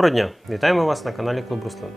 Доброго дня! Вітаємо вас на каналі Клуб Руслин.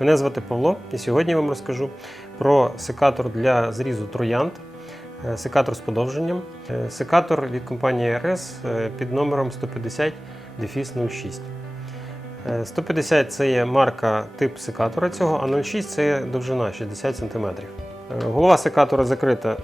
Мене звати Павло, і сьогодні я вам розкажу про секатор для зрізу троянд, е, секатор з подовженням, е, секатор від компанії RS е, під номером 150 06. Е, 150 це є марка тип секатора цього, а 06 це довжина 60 см. Голова секатора закрита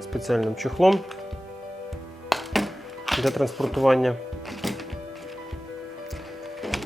спеціальним чехлом для транспортування.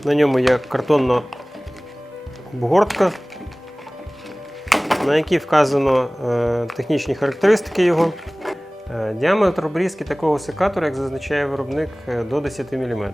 На ньому є картонна обгортка, на якій вказано е, технічні характеристики його. Е, діаметр обрізки такого секатора, як зазначає виробник, е, до 10 мм.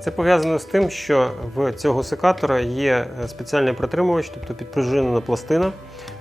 Це пов'язано з тим, що в цього секатора є спеціальний протримувач, тобто підпружинена пластина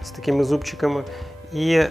з такими зубчиками, і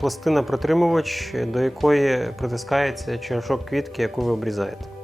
пластина протримувач, до якої притискається черешок квітки, яку ви обрізаєте.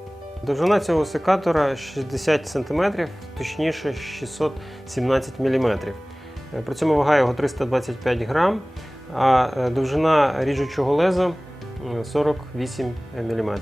Довжина цього секатора 60 см, точніше 617 мм. При цьому вага його 325 грам, а е, довжина ріжучого леза 48 мм.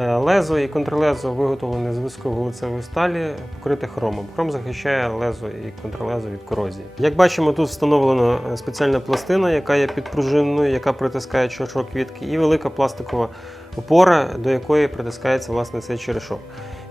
Е, Лезо і контрлезо виготовлені з високовуглецевої сталі, покрите хромом. Хром захищає лезо і контрлезо від корозії. Як бачимо, тут встановлена е, спеціальна пластина, яка є підпружинною, яка притискає черешок квітки, і велика пластикова опора, до якої притискається власне цей черешок.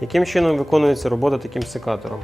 Яким чином виконується робота таким секатором?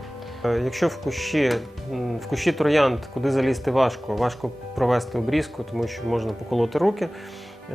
Е, Якщо в кущі, в кущі троянд, куди залізти важко, важко провести обрізку, тому що можна поколоти руки.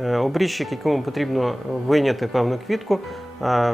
Е, Обрізчик, якому потрібно вийняти певну квітку е,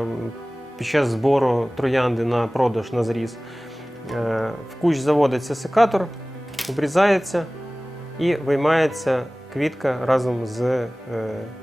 під час збору троянди на продаж на зріз. Е, В кущ заводиться секатор, обрізається і виймається квітка разом з е,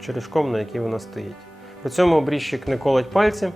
черешком, на який вона стоїть. При цьому обрізчик не колить пальці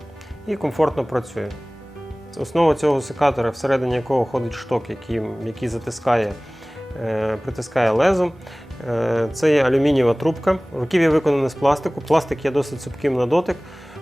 і комфортно працює. Основа цього секатора, всередині якого ходить шток, який, який затискає, е, притискає лезо. Е, це є алюмінієва трубка. Руків'я виконане з пластику. Пластик є досить цупким на дотик,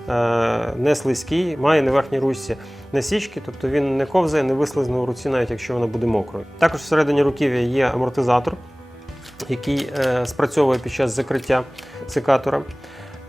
е, не слизький, має на верхній ручці насічки, тобто він не ковзає, не вислизне у руці, навіть якщо вона буде мокрою. Також всередині руків'я є амортизатор, який е, спрацьовує під час закриття секатора.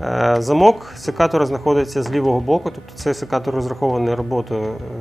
Е, Замок секатора знаходиться з лівого боку, тобто цей секатор розрахований е,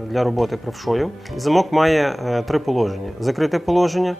для роботи правшою. Замок має е, три положення: закрите положення,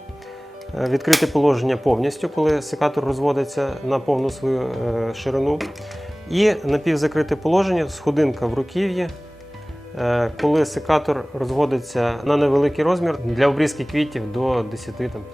відкрите положення повністю, коли секатор розводиться на повну свою ширину, і напівзакрите положення, сходинка в руків'ї. Коли секатор розводиться на невеликий розмір для обрізки квітів до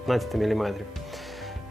10-15 мм.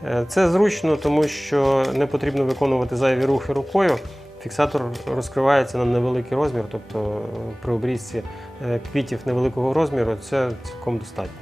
Е, Це зручно, тому що не потрібно виконувати зайві рухи рукою. Фіксатор розкривається на невеликий розмір, тобто е, при обрізці е, квітів невеликого розміру це цілком достатньо.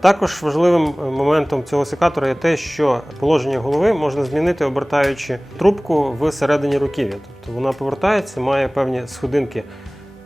Також важливим моментом цього секатора є те, що положення голови можна змінити, обертаючи трубку в середині руків'я. Тобто вона повертається, має певні сходинки,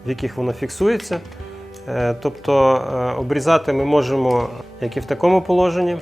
в яких вона фіксується. Тобто обрізати ми можемо як і в такому положенні,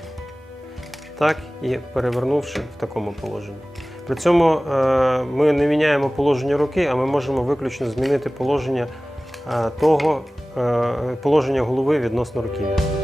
так і перевернувши в такому положенні. При цьому е, ми не міняємо положення руки, а ми можемо виключно змінити положення е, того, е, положення голови відносно руків'я.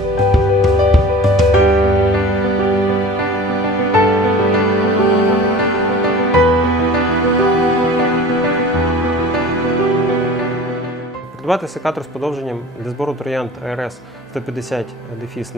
Придбати секатор з подовженням для збору троянд ARS 150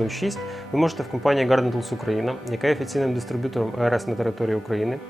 06 ви можете в компанії Garden Tools Україна, яка є офіційним дистриб'ютором ЕРС на території України.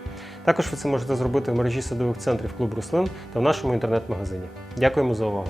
Також ви це можете зробити в мережі садових центрів клуб Руслин та в нашому інтернет-магазині. Дякуємо за увагу!